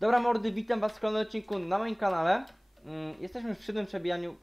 Dobra mordy, witam was w kolejnym odcinku na moim kanale. Mm, jesteśmy w siódmym przebijaniu...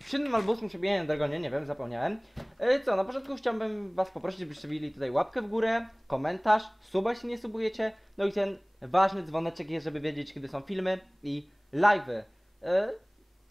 W siódmym albo ósmym przebijaniu Dragonie, nie wiem, zapomniałem. E, co, na początku chciałbym was poprosić, żebyście wbili tutaj łapkę w górę, komentarz, suba jeśli nie subujecie, no i ten ważny dzwoneczek jest, żeby wiedzieć kiedy są filmy i live'y. E,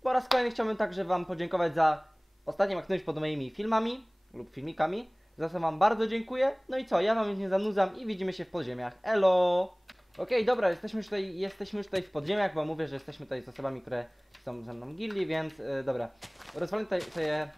po raz kolejny chciałbym także wam podziękować za ostatnią aktywność pod moimi filmami lub filmikami. Za co wam bardzo dziękuję. No i co, ja wam już nie zanudzam i widzimy się w podziemiach. Elo! Okej, dobra, jesteśmy już, tutaj, jesteśmy już tutaj w podziemiach, bo mówię, że jesteśmy tutaj z osobami, które są ze mną w gildii, więc e, dobra. Rozwalę tutaj sobie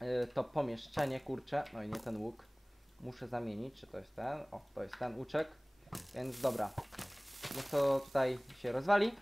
e, to pomieszczenie, kurczę. No i nie ten łuk. Muszę zamienić, czy to jest ten? O, to jest ten łuczek. Więc dobra. No to tutaj się rozwali.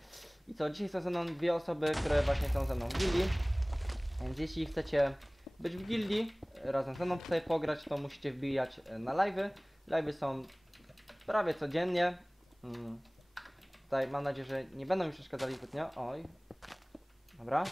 I co, dzisiaj są ze mną dwie osoby, które właśnie są ze mną w gildii. Więc jeśli chcecie być w gildii, e, razem ze mną tutaj pograć, to musicie wbijać e, na live'y. Live'y są prawie codziennie. Mm. Tutaj mam nadzieję, że nie będą mi przeszkadzali zbytnio. Oj. Dobra.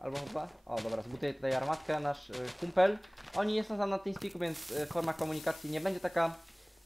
Albo chyba. O, dobra, zbuduję tutaj armatkę, nasz y, kumpel. Oni nie są tam na TeamSpeaku, więc y, forma komunikacji nie będzie taka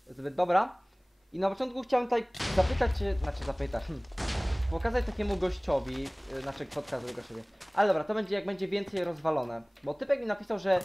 zbyt dobra. I na początku chciałem tutaj zapytać, znaczy zapytać, hmm, pokazać takiemu gościowi, y, znaczy podkazowi gościowi. Ale dobra, to będzie jak będzie więcej rozwalone. Bo typek mi napisał, że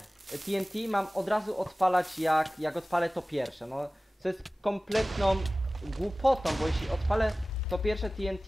TNT mam od razu odpalać jak, jak odpalę to pierwsze. No, co jest kompletną głupotą, bo jeśli odpalę to pierwsze TNT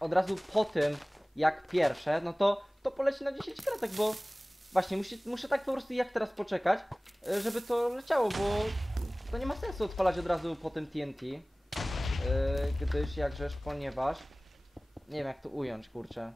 od razu po tym, jak pierwsze, no to to poleci na 10 kratek, bo właśnie muszę, muszę tak po prostu jak teraz poczekać, y, żeby to leciało, bo to nie ma sensu odpalać od razu po tym TNT. Yy, gdyż jakżeż, ponieważ nie wiem jak to ująć, kurczę.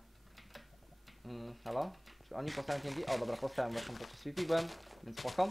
Mm, halo? Czy oni postawią TNT? O, dobra, postawiłem właśnie podczas VP byłem, więc spoko.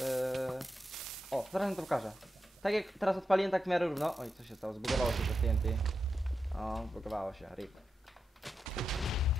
Yy, o, zaraz wam to pokażę. Tak jak teraz odpaliłem tak w miarę równo. Oj, co się stało? Zbugowało się to TNT. O, zbugowało się, rip.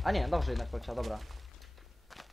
A nie, dobrze jednak poleciał, dobra.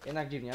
Jednak dziwnie.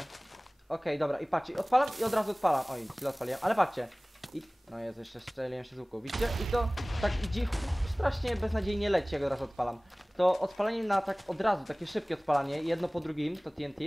Okej, dobra, i patrzcie, odpalam i od razu odpalam. Oj, chwilę odpaliłem, ale patrzcie. I, no Jezu, jeszcze strzeliłem się z łuku, widzicie? I to tak dzi strasznie beznadziejnie leci, jak od razu odpalam. To odpalanie na tak od razu, takie szybkie odpalanie, jedno po drugim, to TNT,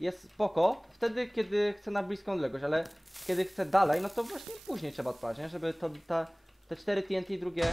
jest spoko, wtedy kiedy chcę na bliską odległość, ale kiedy chcę dalej, no to właśnie później trzeba odpalać, nie? Żeby to, ta, te 4 TNT drugie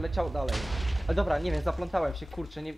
leciało dalej. Ale dobra, nie wiem, zaplątałem się, kurczę, nie,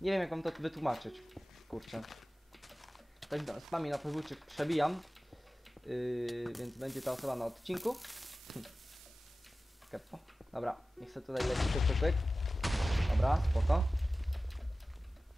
nie wiem jak wam to wytłumaczyć. Kurczę. Tak z nami na podwórczyk przebijam. Yy, więc będzie ta osoba na odcinku. Kepo. Dobra, niech sobie tutaj leci pyk, pyk. Dobra, spoko.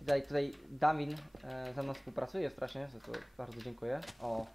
Tutaj, tutaj Damin e, ze mną współpracuje strasznie, za to bardzo dziękuję. O.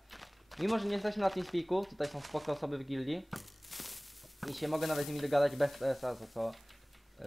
Mimo, że nie jesteśmy na TeamSpeaku, tutaj są spoko osoby w gildii. I się mogę nawet z nimi dogadać bez TS-a, za co,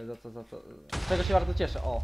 za co, za co, z czego się bardzo cieszę, o.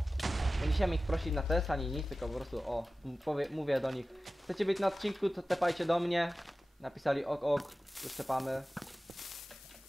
Nie musiałem ich prosić na TS ani nic, tylko po prostu o, powie, mówię do nich Chcecie być na odcinku, to tepajcie do mnie Napisali ok, ok, już tepamy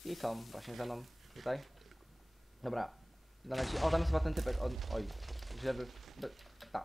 I są właśnie ze mną tutaj Dobra, o tam jest chyba ten typek, o, oj, żeby, be, tak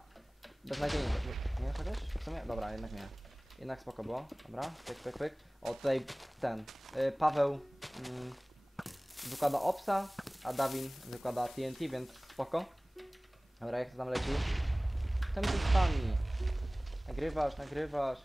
Beznadziejnie, nie, chociaż? W sumie? Dobra, jednak nie Jednak spoko było, dobra, pyk, pyk, pyk O tutaj ten, y, Paweł mm, wykłada Opsa, a Dawin wykłada TNT, więc spoko Dobra, jak to tam leci? Z wami. Nagrywasz, nagrywasz.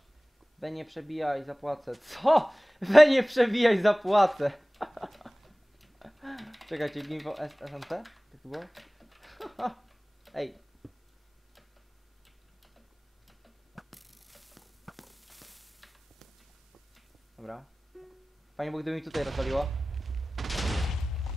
We nie przebijaj, zapłacę. Co? We nie przebijaj, zapłacę. Czekajcie, Gimbo SMT? Tak było? Ej. Dobra. Fajnie, bo gdyby mi tutaj rozwaliło.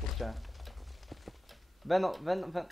Kurczę. Weno, wen, wen,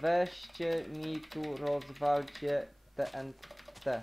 Weźcie mi tu, rozwalcie TNT,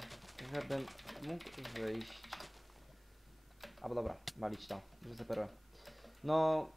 żebym mógł wyjść. Albo dobra, walić to, że zaperłem. No...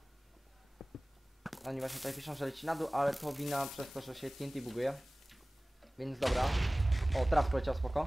Oni właśnie tutaj piszą, że leci na dół, ale to wina przez to, że się TNT buguje. Więc dobra. O, teraz poleciał spoko.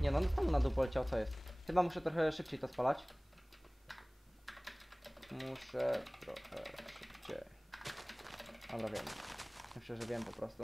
Nie no, no tam na dół poleciał, co jest? Chyba muszę trochę szybciej to spalać. Muszę trochę szybciej. Dobra, wiem. Myślę, że wiem po prostu.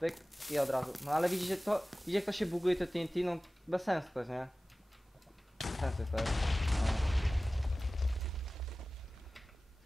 Pyk i od razu. No ale widzicie to, widzicie jak to się buguje te TNT, no bez sensu to jest, nie? Bez sensu to jest. No.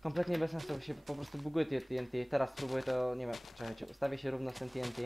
Kompletnie bez sensu się po prostu buguje te TNT. Teraz spróbuję to, nie wiem, czekajcie, ustawię się równo z tym TNT.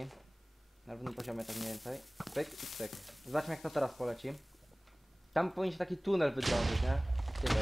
Na równym poziomie tak mniej więcej. Pyk i pyk. Zobaczmy jak to teraz poleci. Tam powinien się taki tunel wydrążyć, nie? Jest?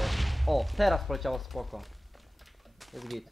O, teraz poleciało spoko. Jest git.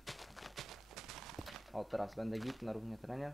O, teraz będę git na równie terenie.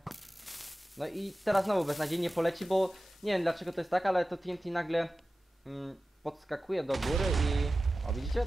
No i teraz znowu beznadziejnie poleci, bo nie wiem dlaczego to jest tak, ale to TNT nagle mm, podskakuje do góry i... O, widzicie?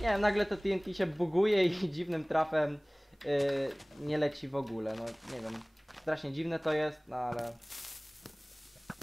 Nie wiem, nagle to TNT się buguje i dziwnym trafem yy, nie leci w ogóle. No, nie wiem. Strasznie dziwne to jest, no ale...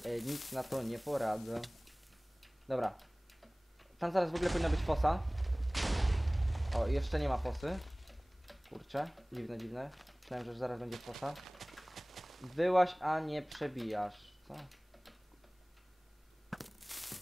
Yy, nic na to nie poradzę. Dobra. Tam zaraz w ogóle powinna być fosa. O, jeszcze nie ma fosy. Kurczę, dziwne, dziwne. Myślałem, że zaraz będzie fosa. Wyłaś, a nie przebijasz. Co?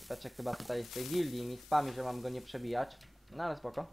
Peczek chyba tutaj z tej gildii mi spami, że mam go nie przebijać. No ale spoko.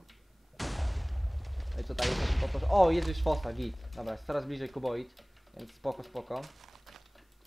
No i tutaj jest po to, że... O, jest już fosa, git. Dobra, jest coraz bliżej kuboid. Więc spoko, spoko.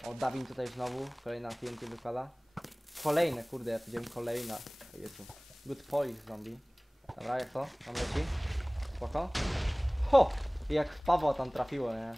O, Dawin tutaj znowu. Kolejna TNT wypada. Kolejne, kurde, ja powiedziałem kolejna. Jezu. Good police zombie. Dobra, jak to? Tam leci. Spoko. Ho! Jak w Pawła tam trafiło, nie?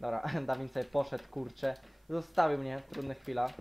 Dobra, Dawin sobie poszedł, kurczę. Zostawił mnie w trudnych chwilach.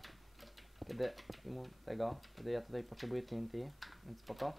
Kiedy mu tego, kiedy ja tutaj potrzebuję TNT, więc spoko.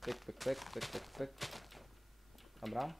Pyk, pyk, pyk, pyk, pyk, pyk. Dobra.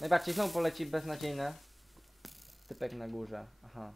Najbardziej znowu poleci beznadziejne. Typek na górze. Aha.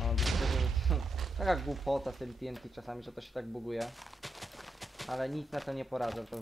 O, widzę, taka głupota z tym TNT czasami, że to się tak buguje. Ale nic na to nie poradzę, to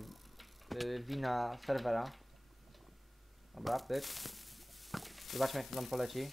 yy, wina serwera. Dobra, pyk. Zobaczmy jak to tam poleci.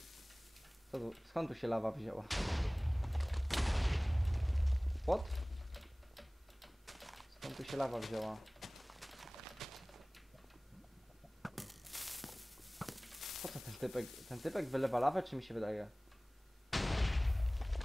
Co tu? Skąd tu się lawa wzięła? What? Skąd tu się lawa wzięła? Po co ten typek? Ten typek wylewa lawę, czy mi się wydaje?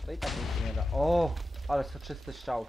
To i tak nic nie da. O, ale soczysty strzał.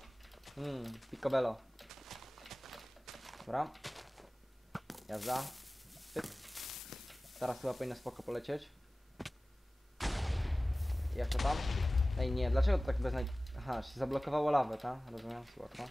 Mmm, picobello. Dobra. Jazda. Pyk. Teraz chyba powinno spoko polecieć. Jak to tam? Ej nie, dlaczego to tak bez naj... Aha, się zablokowało lawę, tak? Rozumiem, spoko.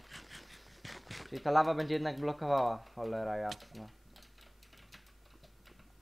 Czyli ta lawa będzie jednak blokowała. Cholera jasna.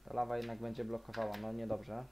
Ta lawa jednak będzie blokowała, no niedobrze.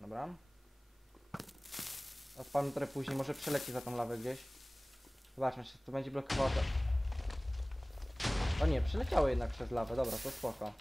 Dobra. Odpalmy trochę później, może przeleci za tą lawę gdzieś. Zobaczmy, czy to będzie blokowało to. O nie, przeleciało jednak przez lawę, dobra, to spoko.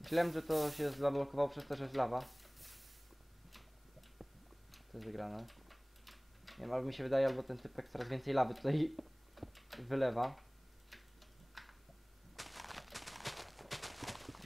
Myślałem, że to się zablokowało przez to, że jest lawa. To jest wygrane. Nie wiem, albo mi się wydaje, albo ten typek coraz więcej lawy tutaj wylewa.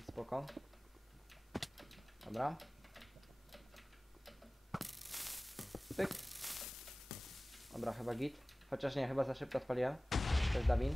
Spoko. Dobra. Pyk. Dobra, chyba git. Chociaż nie, chyba za szybko odpaliłem. To jest Dabin.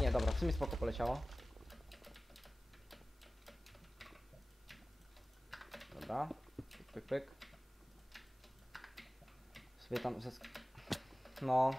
Nie, dobra, w sumie spoko poleciało. Dobra. Pyk, pyk. Sobie tam. No.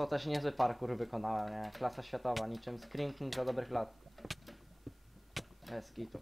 To też niezły parkour wykonałem, nie? Klasa światowa, niczym Scream King za dobrych lat. Bez kitu.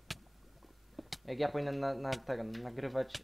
Jak ja powinienem na, na nagrywać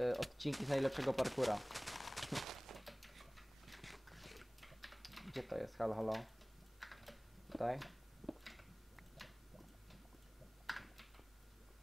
y, odcinki z najlepszego parkura. Gdzie to jest? Halo, halo. Tutaj.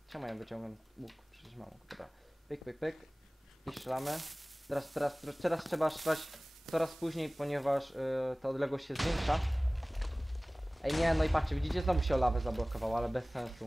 Czemu ja wyciągam łuk? Przecież mam łuk. Pyk, pyk, pyk. I strzelamy. Teraz, teraz, teraz, teraz trzeba strzelać coraz później, ponieważ y, ta odległość się zwiększa. Ej, nie, no i patrzcie, widzicie, znowu się o lawę zablokowało, ale bez sensu.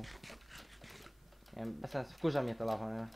Nie wiem, bez sensu, wkurza mnie ta lawa, nie?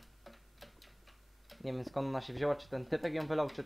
Nie wiem skąd ona się wzięła, czy ten typek ją wylał, czy...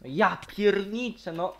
No ja pierniczę, no!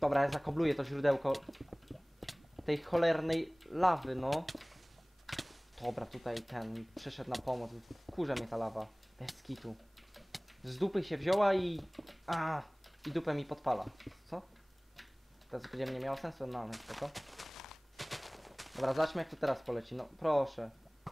Dobra, ja zakobluję to źródełko tej cholernej lawy, no. Dobra, tutaj ten przyszedł na pomoc. Wkurza mnie ta lawa. Bez kitu. Z dupy się wzięła i... A, I dupę mi podpala. Co? Teraz powiedziałem, nie miało sensu, no ale spoko. Dobra, zobaczmy jak to teraz poleci. No proszę.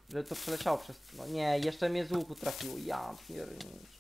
Żeby to przeleciało przez... No nie, jeszcze mnie z łuku trafiło. Ja pierniczę.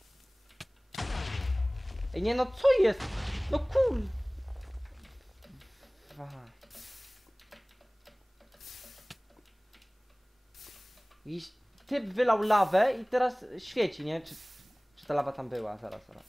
Ej, nie no, co jest? No kur... Aha. Typ wylał lawę i teraz świeci, nie? Czy ta lawa tam była? Zaraz, zaraz.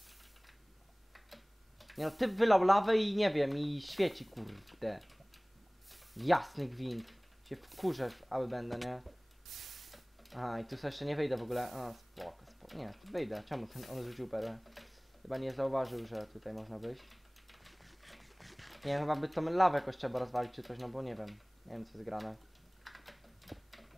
Nie no, typ wylał lawę i nie wiem, i świeci, kurde. Jasny gwint. Się wkurzę, aby będę, nie? Aha, i tu sobie jeszcze nie wyjdę w ogóle. A, spoko, spoko. Nie, tu wyjdę. Czemu ten on rzucił perłę? Chyba nie zauważył, że tutaj można wyjść. Nie wiem, chyba by tą lawę jakoś trzeba rozwalić czy coś, no bo nie wiem. Nie wiem co jest grane.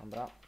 Dobra.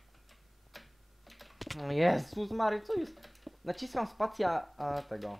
Jezus Mary, co jest? Naciskam spacja, a tego.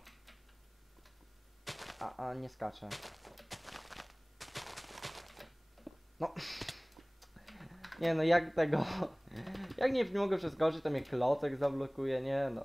A, a nie skaczę. No. Nie no, jak tego... Jak nie, nie mogę przeskoczyć, to mnie klocek zablokuje, nie no.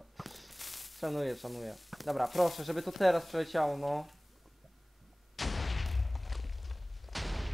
Szanuję, szanuję. Dobra, proszę, żeby to teraz przeleciało, no.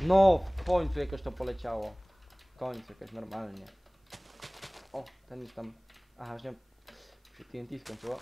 No, w końcu jakoś to poleciało. W końcu jakoś normalnie. O, ten już tam... Aha, już nie... Się TNT skończyło.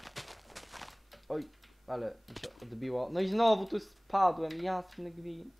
Oj, ale mi się odbiło. No i znowu tu spadłem, jasny gwint.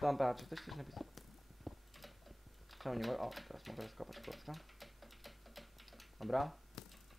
Dobra, czy ktoś coś napisał? Czemu nie mogę? O, teraz mogę rozkopać klocka. Dobra.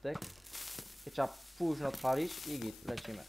Tyk. I trzeba późno odpalić i git, lecimy.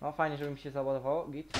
No fajnie, żeby mi się załadowało, git.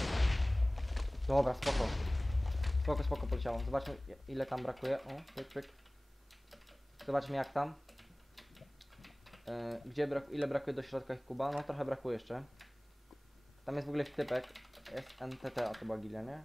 Dobra, spoko. Spoko, spoko poleciało. Zobaczmy ile tam brakuje. O, pyk, pyk. Zobaczmy jak tam. Yy, gdzie brak ile brakuje do środka ich kuba? No trochę brakuje jeszcze. Tam jest w ogóle typek. Jest NTT, a to była nie?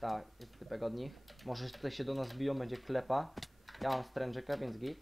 Tak, jest typek od nich. Może tutaj się do nas biją, będzie klepa. Ja mam strężyka, więc git.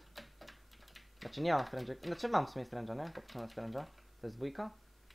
Znaczy nie mam strężyka. Znaczy mam w sumie stręża, nie? Popatrzę stręża. To jest dwójka?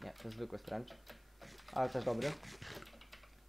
Nie, to jest zwykły stręcz. Ale też dobry.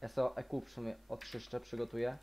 Ja sobie EQ w sumie oczyszczę, przygotuję.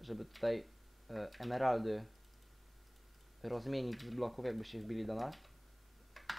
Żeby tutaj e, emeraldy rozmienić z bloków, jakby się wbili do nas.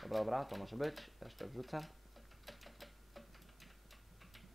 Dobra, dobra, to może być. To wrzucę.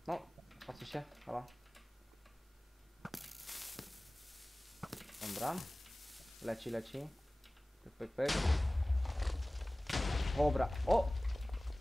No, patrzcie się, halo. Dobra. Leci, leci. Pyk, pyk, pyk. Dobra. O!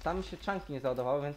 Tam się czanki nie załadowały, więc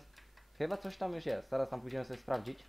chyba coś tam już jest. Zaraz tam pójdziemy sobie sprawdzić.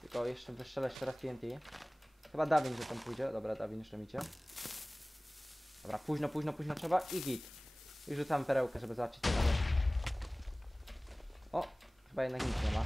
Tylko jeszcze wystrzelę jeszcze raz TNT. Chyba Dawin, że tam pójdzie. Dobra, Dawin jeszcze micie. Dobra, późno, późno, późno trzeba i git. I rzucam perełkę, żeby zobaczyć co tam jest. O! Chyba jednak nic nie ma.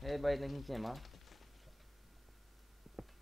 Chyba jednak nic nie ma.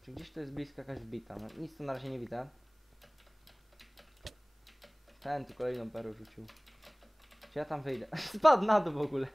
Czy gdzieś to jest blisko jakaś wbita? No, nic tu na razie nie widzę. Ten tu kolejną perę rzucił. Czy ja tam wyjdę? Spadł na dół w ogóle.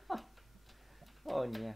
o nie.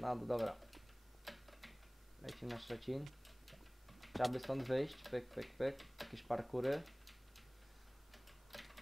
Na dół, dobra. Lecimy na Szczecin. Trzeba by stąd wyjść. Pyk, pyk, pyk. Jakieś parkury.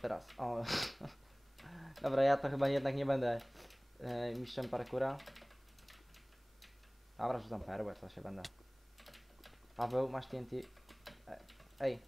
Teraz. O. dobra, ja to chyba jednak nie będę e, mistrzem parkura. Dobra, rzucam perłę, co się będę. Paweł, masz TNT. E, Ej.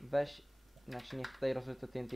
Weź. Znaczy niech tutaj rozrzucę TNT.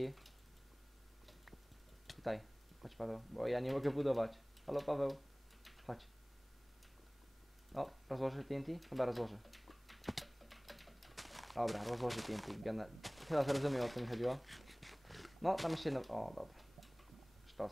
Tutaj. Chodź Paweł, bo ja nie mogę budować. Halo Paweł. Chodź. O, rozłoży TNT? Chyba rozłoży. Dobra, rozłoży TNT. Chyba zrozumiał o co mi chodziło. No, tam jeszcze jedno... O, dobra. Sztos.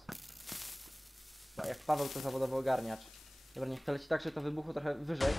Jak Paweł to zawodowy ogarniacz. Dobra, niech to leci tak, że to wybuchło trochę wyżej.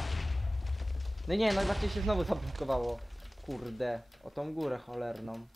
No nie, no i właśnie się znowu zablokowało. Kurde, o tą górę cholerną.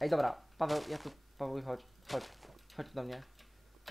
Ej, dobra, Paweł, ja tu, Paweł, chodź, chodź, chodź do mnie.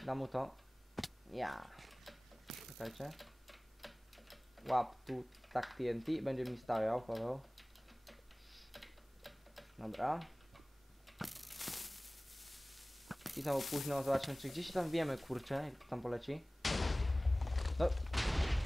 Dam mu to. Ja. Czekajcie. Łap tu tak TNT, będzie mi stawiał, Paweł. Dobra. I znowu późno, zobaczymy czy gdzieś tam wiemy, kurczę, jak to tam poleci. No,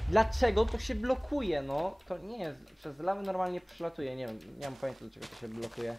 dlaczego to się blokuje, no? To nie jest, przez lawy normalnie przylatuje, nie wiem, nie mam pojęcia dlaczego to się blokuje.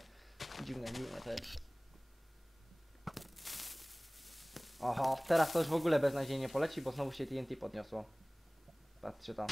Dziwne, dziwne to jest. Oho, teraz to już w ogóle beznadziejnie poleci, bo znowu się TNT podniosło. Patrzcie tam.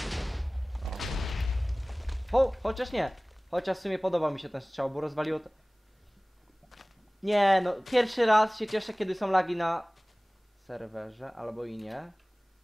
Ho, chociaż nie. Chociaż w sumie podoba mi się ten strzał, bo rozwaliło to... Nie, no pierwszy raz się cieszę, kiedy są lagi na serwerze, albo i nie.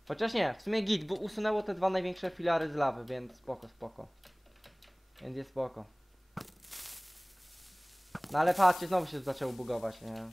Chociaż nie, w sumie git, bo usunęło te dwa największe filary z lawy, więc spoko, spoko. Więc jest spoko. No ale patrzcie, znowu się zaczęło bugować, nie?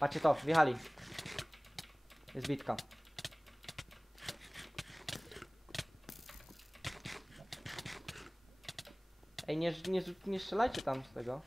Patrzcie to, wjechali. Jest bitka. Ej, nie, nie, nie strzelajcie tam z tego.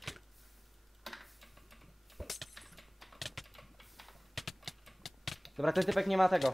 Dobra, ten typek nie ma tego.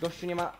Gościu nie ma...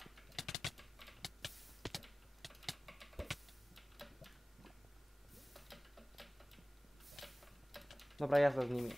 Dobra, jazda z nimi.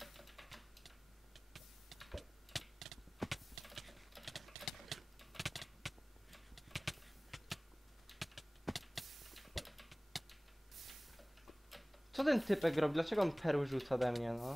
Typek robi? Dlaczego on perły rzuca ode mnie, no?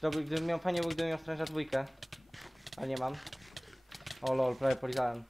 Dobry, gdybym miał, było, gdybym miał stręża dwójkę. Ale nie mam. O lol, prawie polizałem.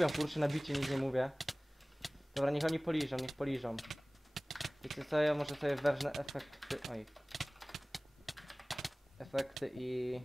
Skupiam kurczę na bicie, nic nie mówię. Dobra, niech oni poliżą, niech poliżą. Wiecie co, ja może sobie wewnę efekty... Oj. Efekty i...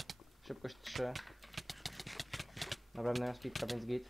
Szybkość 3. Dobra, będę miał speedka, więc git.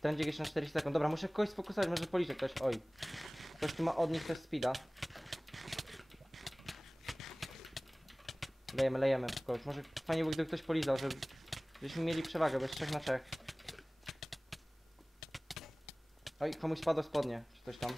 Trendzik jeszcze na 40 sekund. Dobra, muszę kogoś sfokusować, może policzę ktoś. Oj. Ktoś tu ma od nich też speeda. Lejemy, lejemy kogoś. Może fajnie by, gdyby ktoś polizał, żeby... Żebyśmy mieli przewagę, bez 3 na 3. Oj, komuś spadło spodnie, czy coś tam.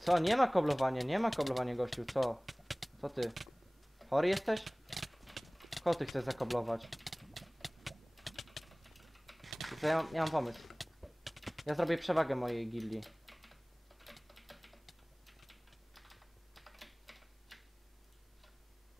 Co? Nie ma koblowania, nie ma koblowania gościu, co? Co ty? Chory jesteś? Kogo ty chcesz zakoblować? Ja, mam- ja mam pomysł. Ja zrobię przewagę mojej gildii.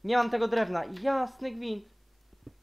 Nie mam tego drewna. Jasny gwint.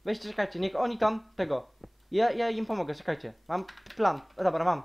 Weźcie, czekajcie, niech oni tam tego. Ja, ja im pomogę, czekajcie. Mam plan. O, dobra, mam.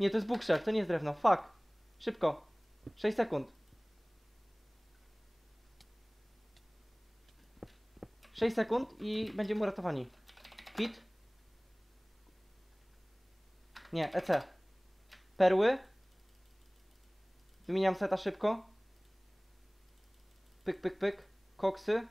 Nie, to jest bookshelf, to nie jest drewno. Fuck. Szybko. 6 sekund. 6 sekund i będziemy uratowani. Hit. Nie, EC. Perły. Wymieniam seta szybko. Pyk, pyk, pyk. Koksy.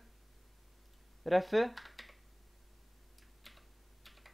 Refy.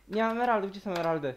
Nie mam emeraldów, gdzie są emeraldy?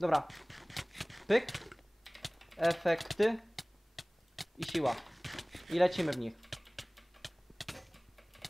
Dobra. Pyk. Efekty. I siła. I lecimy w nich.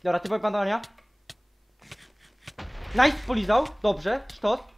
Dobra, typowe panowania. Nice, polizał. Dobrze, sztos.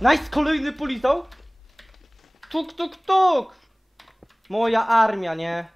Nice, kolejny polizał. Tuk, tuk, tuk. Moja armia, nie?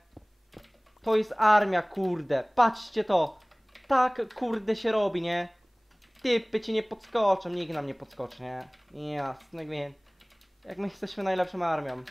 To jest armia, kurde. Patrzcie to. Tak, kurde, się robi, nie? Typy ci nie podskoczą, nikt nam nie podskoczy, nie? Jasne, gwint. Jak my jesteśmy najlepszą armią.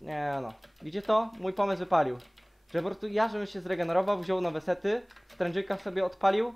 Nie no. Widzicie to? Mój pomysł wypalił. Że po prostu ja, żebym się zregenerował, wziął nowe sety, strężyka sobie odpalił.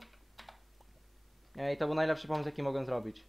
I to był najlepszy pomysł, jaki mogłem zrobić.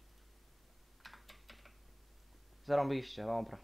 Zarąbiliście, dobra.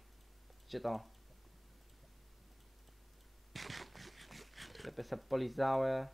Widzicie to? Typy se polizały.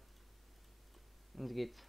Więc Git.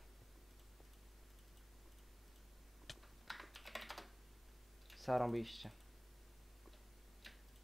Zarąbiliście.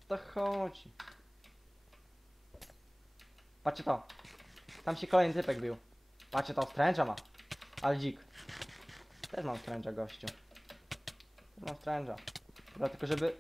To chodzi. Patrzcie to. Tam się kolejny typek bił. Patrzcie to, stręcza ma. Ale dzik. Też mam stręcza, gościu. Też mam stręcza. Dobra, tylko żeby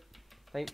tutaj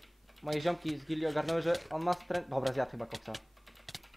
moje ziomki z gildii ogarnęły, że on ma stręcza. Dobra, zjadł chyba koksa.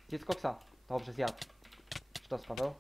Zjedz koksa. Dobrze, zjadł. Czy to Paweł?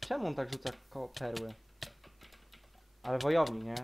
Czemu on tak rzuca koło perły? Ale wojowni, nie?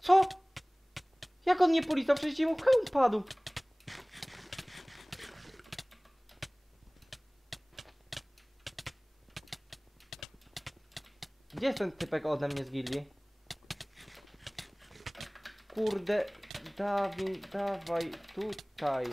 Co? Jak on nie polizał? Przecież mu hełm padł. Gdzie jest ten typek ode mnie z gildii? Kurde. Dawid, dawaj tutaj.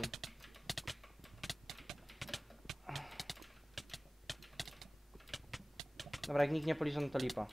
Dobra, jak nikt nie policzy, to lipa.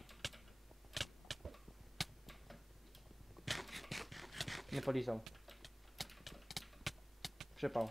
Nie polizał. Przypał.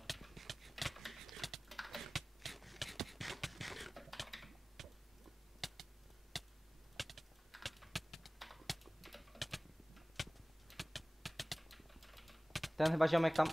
Ten chyba ziomek tam.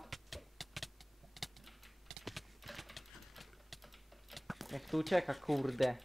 Jak tu ucieka, kurde.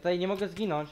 Tutaj nie mogę zginąć.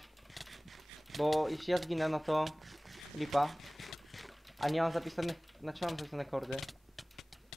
Bo jeśli ja zginę, no to lipa. A nie mam zapisanych, znaczy mam zapisane kordy.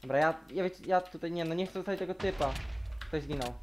Dobra, ja, ja, wiecie, ja tutaj nie, no nie chcę zostawić tego typa. Ktoś zginął.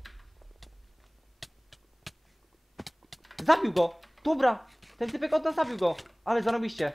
Zabił go! Dobra! Ten typek od nas zabił go! Ale zarobiście.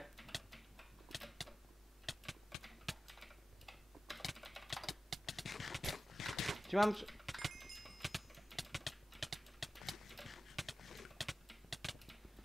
Czy mam...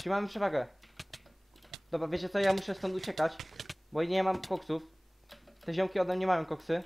przy- Czy mamy przewagę? Dobra, wiecie co, ja muszę stąd uciekać, bo nie mam koksów. Te ziomki ode mnie mają koksy.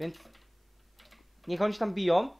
Więc... Niech oni tam biją.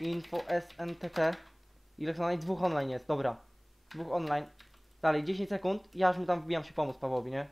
Info SNTT. Ile co dwóch online jest, dobra. Dwóch online. Dalej, 10 sekund. Ja już mu tam wbijam się pomóc Pawłowi, nie?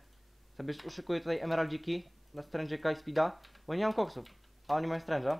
Sobie uszykuję tutaj emeraldziki na strężyka i speeda, bo nie mam koksów. A oni mają stręża.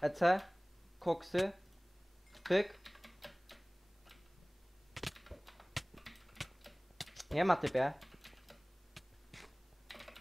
EC. Koksy. Pyk. Nie ma typie.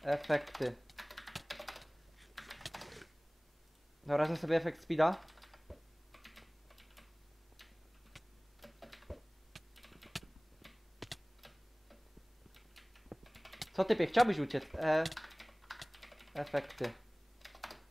Efekty. Dobra, razem sobie efekt speeda. Co typie, chciałbyś uciec? E... Efekty.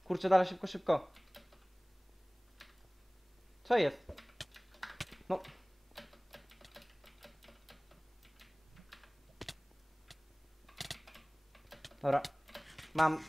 Kurczę, dalej szybko, szybko. Co jest? No. Dobra. Mam.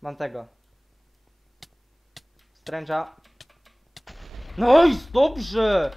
Mam tego. Stręża. Nice! Dobrze!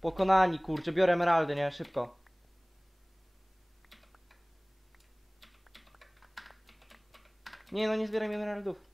Pokonani, kurczę, biorę emeraldy, nie? Szybko. Nie no, nie zbieram emeraldów.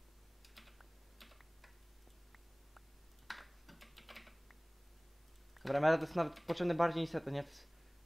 Dobra, emerald to jest nawet potrzebny bardziej niż sety, nie?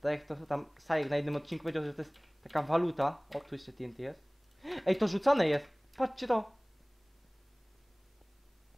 Tak jak to tam Sajek na jednym odcinku powiedział, że to jest taka waluta. O, tu jeszcze TNT jest. Ej, to rzucane jest! Patrzcie to!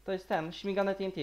To jest ten, śmigane TNT.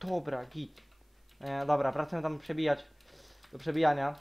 Dobra, git. E, dobra, wracamy tam przebijać. Do przebijania.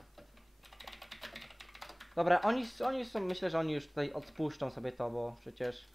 Dobra, oni, oni są, myślę, że oni już tutaj odpuszczą sobie to, bo przecież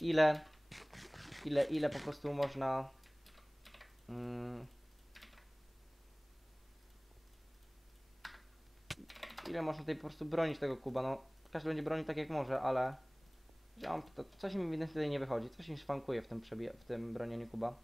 ile, ile, ile po prostu można... Mm, ile można tutaj po prostu bronić tego kuba, no każdy będzie bronić tak jak może, ale wziąłem to, coś mi ewidentnie tutaj nie wychodzi, coś mi szwankuje w tym, w tym bronieniu kuba.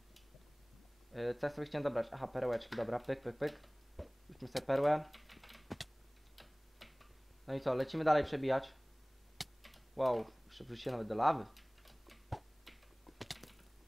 Yy, co ja sobie chciałem dobrać? Aha, perełeczki, dobra, pyk, pyk, pyk. Rzućmy sobie perłę. No i co, lecimy dalej przebijać. Wow, jeszcze wrzucicie nawet do lawy.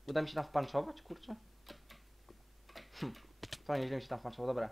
Uda mi się tam wpanczować, kurczę? To nieźle mi się tam wpanczowało, dobra.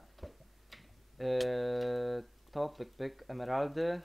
Yy, to, pyk, pyk, emeraldy.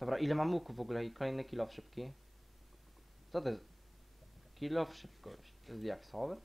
Dobra, ile mam łuku w ogóle i kolejny kill off szybki. Co to jest? Kill off szybkość. To jest diaksowy?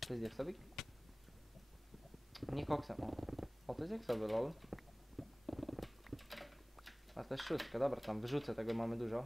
To jest diaksowy? Nie koksem, o. O, to jest diaksowy, lol. A to jest szóstka, dobra, tam wyrzucę tego, mamy dużo.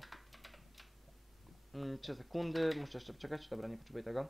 Mm, 3 sekundy, muszę jeszcze poczekać, dobra, nie potrzebuję tego.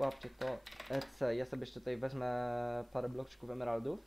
Łapcie to EC, ja sobie jeszcze tutaj wezmę parę bloczków emeraldów.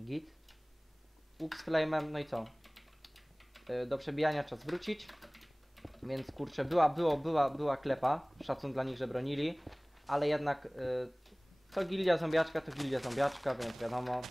Git. Łuk z flame'em, no i co? Yy, do przebijania czas wrócić. Więc kurczę, była, było, była, była klepa. Szacun dla nich, że bronili. Ale jednak yy, to gildia zombiaczka, to gildia zombiaczka, więc wiadomo.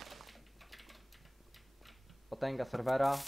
Potęga serwera.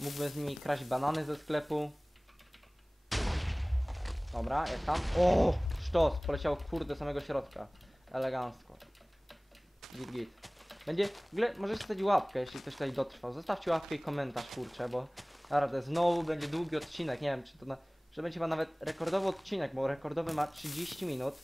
Mógłbym z nimi kraść banany ze sklepu. Dobra, jak tam? O! Sztos! Poleciał kurde samego środka. Elegancko. Git, git. Będzie, w ogóle możesz zostawić łapkę, jeśli ktoś tutaj dotrwał. Zostawcie łapkę i komentarz, kurczę, bo naprawdę znowu będzie długi odcinek, nie wiem czy to na, że będzie chyba nawet rekordowy odcinek, bo rekordowy ma 30 minut,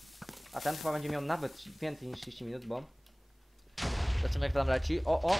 a ten chyba będzie miał nawet więcej niż 30 minut, bo zobaczymy jak tam leci. O, o!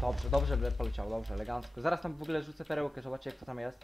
Dobrze, dobrze poleciał, dobrze, elegancko. Zaraz tam w ogóle rzucę perełkę, zobaczcie jak to tam jest.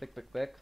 Pyk, pyk, pyk.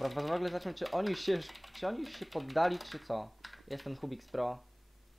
Dobra, w ogóle zobaczmy, czy oni już się, czy oni już się poddali, czy co? Jest ten Hubix Pro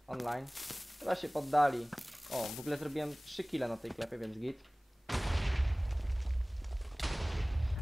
online. Chyba się poddali. O, w ogóle zrobiłem 3 kile na tej klepie, więc git.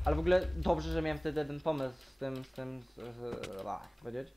Ale w ogóle dobrze, że miałem wtedy jeden pomysł z tym, z tym, z, z, a, powiedzieć?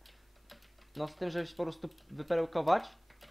No z tym, żeby się po prostu wyperełkować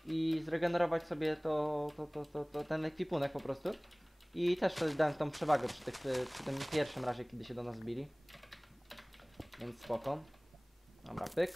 i zregenerować sobie to, to, to, to, to ten ekwipunek po prostu. I też wtedy dałem tą przewagę przy, tych, przy tym pierwszym razie, kiedy się do nas bili. Więc spoko. Dobra, pyk.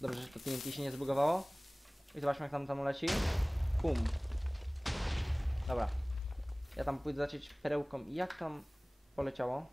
Dobrze, że to TNT się nie zbugowało. I zobaczmy jak tam tam leci. Pum. Dobra. Ja tam pójdę zacząć perełką. Jak tam poleciało?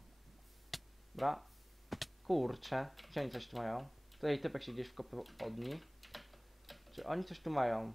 Dobra. Kurczę. Czy oni coś tu mają? Tutaj typek się gdzieś wkopał od nich. Czy oni coś tu mają?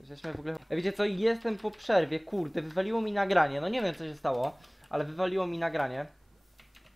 Jesteśmy w ogóle... Wiecie co? Jestem po przerwie. Kurde, wywaliło mi nagranie. No nie wiem co się stało, ale wywaliło mi nagranie.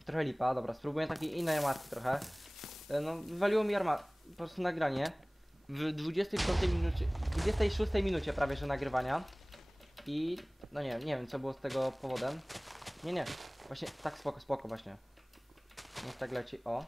Trochę lipa. Dobra, spróbuję takiej innej armaty trochę. E, No, wywaliło mi arma... po prostu nagranie. W 25 minucie... 26 minucie prawie, że nagrywania. I... No nie, nie wiem co było z tego powodem. Nie, nie. Właśnie tak spoko, spoko właśnie. Niech tak leci. O.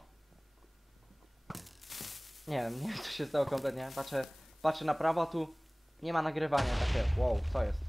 Nie wiem, nie wiem co się stało kompletnie. Patrzę, patrzę na prawo, tu nie ma nagrywania. Takie, wow, co jest?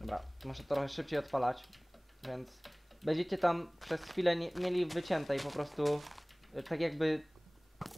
Dobra, muszę trochę szybciej odpalać, więc będziecie tam przez chwilę nie, mieli wycięte i po prostu y, tak jakby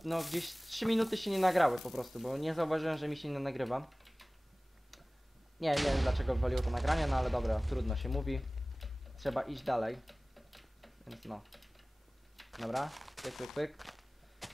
no gdzieś 3 minuty się nie nagrały po prostu, bo nie zauważyłem, że mi się nie nagrywa. Nie, nie wiem dlaczego wywaliło to nagranie, no ale dobra, trudno się mówi. Trzeba iść dalej. Więc no. Dobra, pyk, pyk, pyk.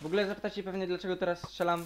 W ogóle zapytacie pewnie dlaczego teraz strzelam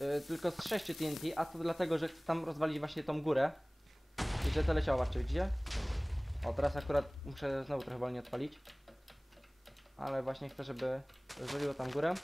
y, tylko z 6 TNT, a to dlatego, że chcę tam rozwalić właśnie tą górę. I że to leciało, patrzcie, widzicie? O, teraz akurat muszę znowu trochę wolniej odpalić. Ale właśnie chcę, żeby rozwaliło tam górę.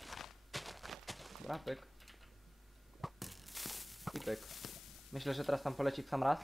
Dobra, pyk. I pyk. Myślę, że teraz tam poleci w sam raz.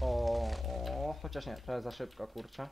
O, o, chociaż nie, trochę za szybko, kurczę.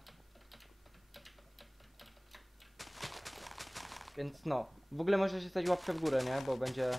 Więc no, w ogóle możecie stać łapkę w górę, nie? Bo będzie,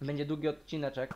będzie długi odcineczek.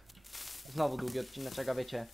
Znowu długi odcineczek, a wiecie,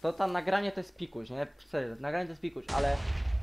to tam nagranie to jest pikuś, nie? Serio, nagranie to jest pikuś, ale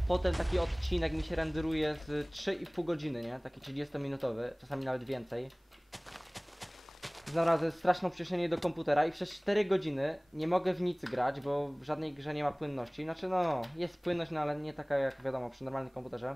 potem taki odcinek mi się renderuje z 3,5 godziny, nie? Taki 30-minutowy, czasami nawet więcej. Znalazłem straszną przyciśnienie do komputera i przez 4 godziny nie mogę w nic grać, bo w żadnej grze nie ma płynności. Znaczy no, jest płynność, no ale nie taka jak wiadomo przy normalnym komputerze.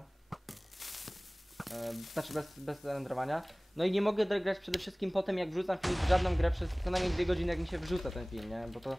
E, znaczy bez, bez renderowania. No i nie mogę grać przede wszystkim po tym jak wrzucam filmik w żadną grę przez co najmniej 2 godziny jak mi się wrzuca ten film, nie? Bo to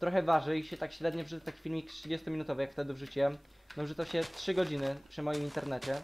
trochę waży i się tak średnio wrzuca taki filmik 30-minutowy jak wtedy wrzuciłem. No wrzucał się 3 godziny przy moim internecie.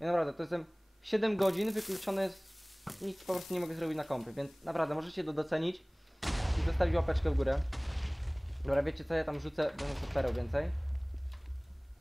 I naprawdę to jestem 7 godzin wykluczony z... Nic po prostu nie mogę zrobić na kompie, więc naprawdę możecie to docenić i zostawić łapeczkę w górę. Dobra, wiecie co, ja tam rzucę, będę to więcej.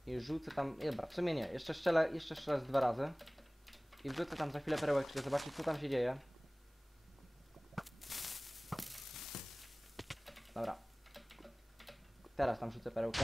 I rzucę tam, dobra, w sumie nie, jeszcze strzelę, jeszcze strzelę z dwa razy. I wrzucę tam za chwilę perełeczkę, zobaczyć co tam się dzieje. Dobra. Teraz tam rzucę perełkę.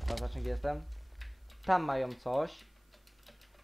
Dobra, zacznę gdzie jestem. Tam mają coś.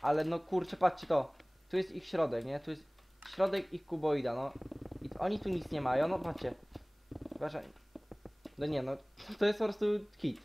Ale no kurczę, patrzcie to. Tu jest ich środek, nie? Tu jest środek ich kuboida, no. I oni tu nic nie mają, no patrzcie. Uważaj. No nie, no to jest po prostu hit.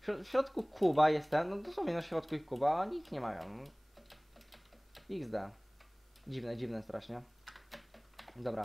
W środ- w środku kuba jestem, no dosłownie na środku ich kuba, a nic nie mają. XD. Dziwne, dziwne strasznie. Dobra.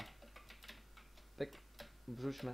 Tak.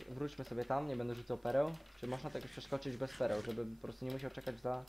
Wróćmy, sobie tam, nie będę rzucał pereł. Czy można tak przeskoczyć bez pereł, żeby po prostu nie musiał czekać za...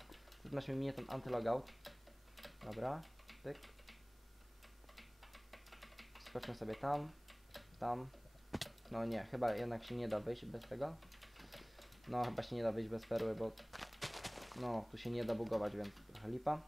Mi minie ten antylogout. Dobra. Tyk. Skoczmy sobie tam. Tam. No nie, chyba jednak się nie da wyjść bez tego. No chyba się nie da wyjść bez perły, bo... No, tu się nie da bugować, więc trochę lipa.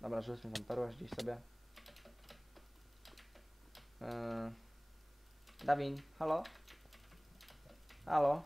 Dobra, rzućmy tam perłę gdzieś sobie. Yy... Dawin, halo? Halo?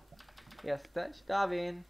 Jesteś? Dawin!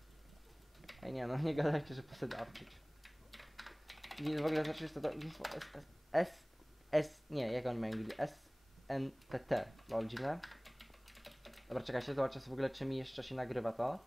Ej nie no, nie gadajcie, że awczyć. Czyli w ogóle znaczy, że to info S, S, S, nie, jak oni mają gildię? S, N, T, T. Lol, dziwne. Dobra, czekajcie, zobaczę w ogóle, czy mi jeszcze się nagrywa to.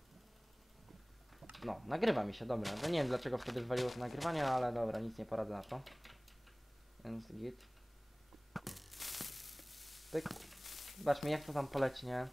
No, nagrywa mi się, dobra. No nie wiem, dlaczego wtedy wywaliło to nagrywanie, ale dobra, nic nie poradzę na to. Więc git. Pyk. Zobaczmy, jak to tam poleci, nie?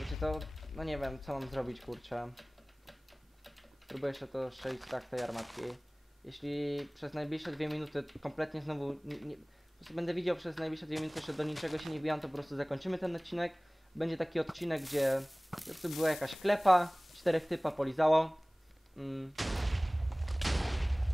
Wiecie to, no nie wiem, co mam zrobić, kurczę. Spróbuję jeszcze to strzelić tak tej armatki. Jeśli przez najbliższe dwie minuty kompletnie znowu nie, nie, po prostu będę widział przez najbliższe dwie minuty, że do niczego się nie wbijam, to po prostu zakończymy ten odcinek. Będzie taki odcinek, gdzie prostu była jakaś klepa, czterech typa polizało. Mm.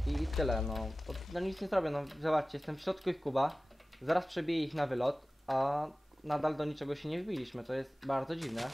I, I tyle, no. To, no nic nie zrobię, no zobaczcie, jestem w środku ich kuba, zaraz przebiję ich na wylot, a nadal do niczego się nie wbiliśmy, to jest bardzo dziwne.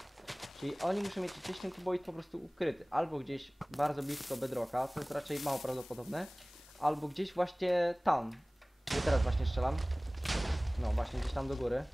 Czyli oni muszą mieć gdzieś ten kuboid po prostu ukryty, albo gdzieś bardzo blisko bedrocka, co jest raczej mało prawdopodobne, albo gdzieś właśnie tam, gdzie teraz właśnie strzelam. No właśnie gdzieś tam do góry.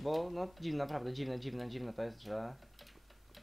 Bo no dziwne, naprawdę dziwne, dziwne, dziwne to jest, że,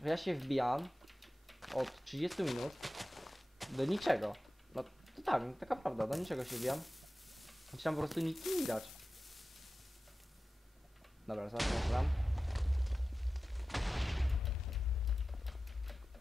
ja się wbijam od 30 minut do niczego. No to tak, taka prawda, do niczego się wbijam. Tam po prostu nic nie widać. Dobra.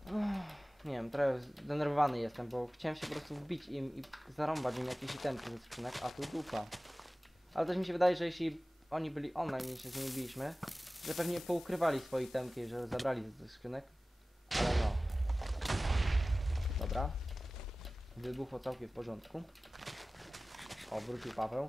Uff, Nie wiem, trochę zdenerwowany jestem, bo chciałem się po prostu wbić im i zarąbać im jakieś itemki ze skrzynek, a tu dupa. Ale też mi się wydaje, że jeśli oni byli online i się z nimi biliśmy, że pewnie poukrywali swoje itemki, że zabrali ze skrzynek. Ale no. Dobra. Wybuchło całkiem w porządku. O, wrócił Paweł.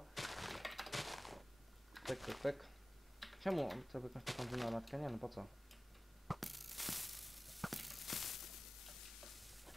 Pyk, pyk, pyk. Czemu on sobie jakąś taką dynamikę? Nie no, po co?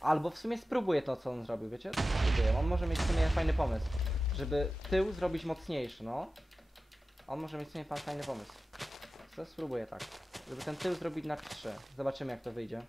Albo w sumie spróbuję to, co on zrobił, wiecie? Spróbuję. On może mieć w sumie fajny pomysł, żeby tył zrobić mocniejszy, no. On może mieć w sumie fa- fajny pomysł. Co spróbuję tak. Żeby ten tył zrobić na 3. Zobaczymy jak to wyjdzie.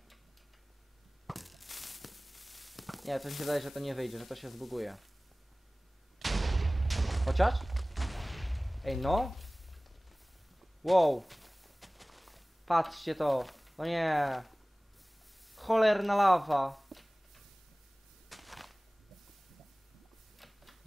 Nie, to mi się wydaje, że to nie wyjdzie, że to się zbuguje. Chociaż? Ej, no. Wow. Patrzcie to. No nie. Cholerna lawa.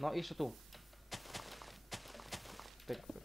No i jeszcze tu. Pyk, pyk.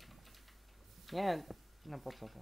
Nie, no po co to?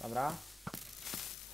Dobra.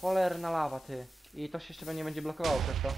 Cholerna lawa, ty. I to się jeszcze nie będzie blokowało przez to.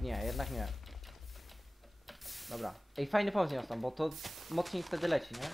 Nie, jednak nie. Dobra. Ej, fajny pomysł nie tam, bo to mocniej wtedy leci, nie?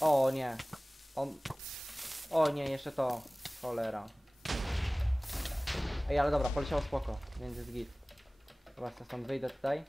O nie. On... O nie, jeszcze to. Cholera. Ej, ale dobra, poleciało spoko, więc jest git. Dobra, stąd wyjdę tutaj.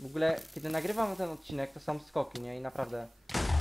W ogóle, kiedy nagrywam ten odcinek, to są skoki, nie? I naprawdę,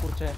kurczę,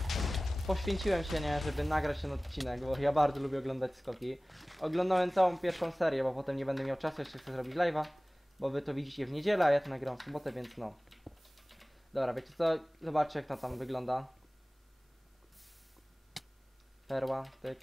poświęciłem się, nie? Żeby nagrać ten odcinek, bo ja bardzo lubię oglądać skoki. Oglądałem całą pierwszą serię, bo potem nie będę miał czasu, jeszcze chcę zrobić live'a. Bo wy to widzicie w niedzielę, a ja to nagram w sobotę, więc no. Dobra, wiecie co? Zobaczcie jak to tam wygląda. Perła, tyk.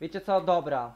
Wiecie co? Dobra.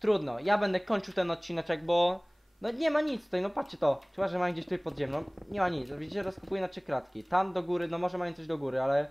Trudno, ja będę kończył ten odcineczek, bo... No nie ma nic tutaj, no patrzcie to. Chyba, że mają gdzieś tutaj podziemną. Nie ma nic, widzicie, rozkopuję na trzy kratki. Tam do góry, no może mają coś do góry, ale...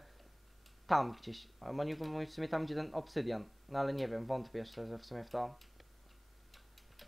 Tam gdzieś. A Oni mówią w sumie tam, gdzie ten obsydian. No ale nie wiem, wątpię jeszcze, że w sumie w to.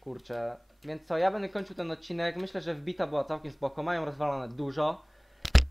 Kurczę. Więc co, ja będę kończył ten odcinek. Myślę, że wbita była całkiem spoko. Mają rozwalone dużo.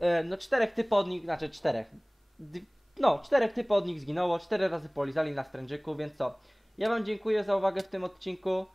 E, no czterech typów od nich, znaczy czterech. D no, czterech typów od nich zginęło. Cztery razy polizali na strężyku, więc co. Ja wam dziękuję za uwagę w tym odcinku.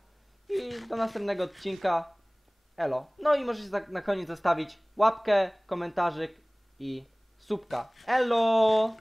I do następnego odcinka. Elo. No i możecie na koniec zostawić łapkę, komentarzyk i subka. Elo!